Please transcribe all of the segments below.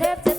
ทบจะ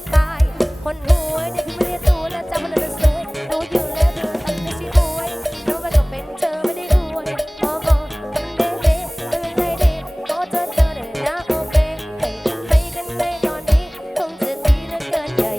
วยเนี่ยพี่ไม่เรีตัวแล้วจะมันเลยสวยรู้อยู่แล้วเธอทำไม่ใช่รวยเพราะว่าก็เป็นเธอไม่ได้อวยองมองทำได้เละทได้ก็เธอเธอเลยนะโอเคให้ไปกันไปตอนนี้คงจะดีเหลืเกินอหญ่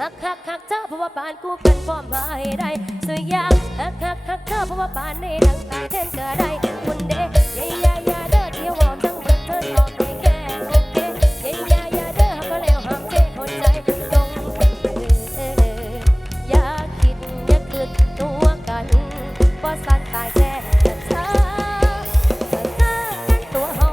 ฮักฮักฮักเธอเพราะว่าบ้านกูเป็นพ่อมาให้ได้สวยอย่างฮักฮักฮักเธอเพราะว่าบานในดังตายแทนก็ได้คนเด็ก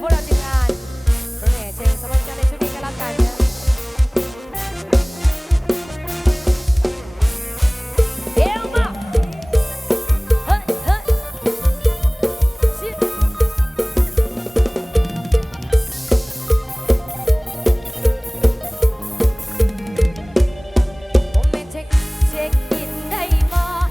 por.